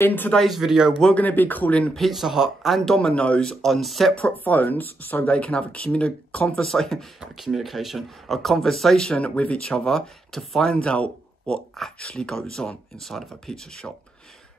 In today's video, we're going to be calling Pizza Hut and Domino's on separate phones so they can have a, communi conversa a communication, a conversation with each other to find out what actually goes on inside of a pizza shop.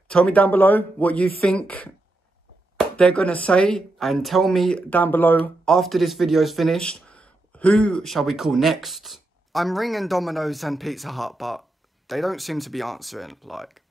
Tell me down below what you think they're going to say and tell me down below after this video is finished, who shall we call next? I'm ringing Domino's and Pizza Hut, but they don't seem to be answering, like...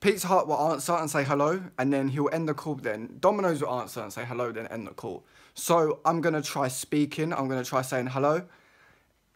Pizza Hut will answer and say hello, and then he'll end the call then. Domino's will answer and say hello, then end the call. So I'm going to try speaking. I'm going to try saying hello.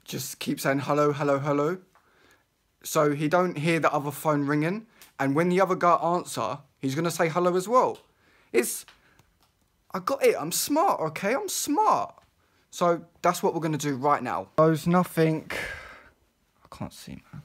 Just keep saying hello, hello, hello. So he don't hear the other phone ringing. And when the other guy answer, he's going to say hello as well. It's... I got it. I'm smart, okay? I'm smart. So that's what we're going to do right now. There's nothing... I can't see, man.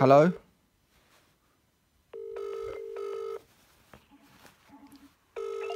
Hello?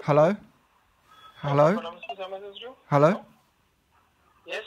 Hello? Hello? Hello? Yes.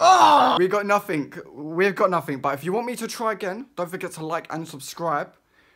Oh! We got nothing. We've got nothing. But if you want me to try again, don't forget to like and subscribe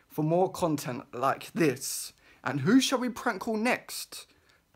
for more content like this. And who shall we prank call next?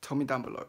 Tell me down below.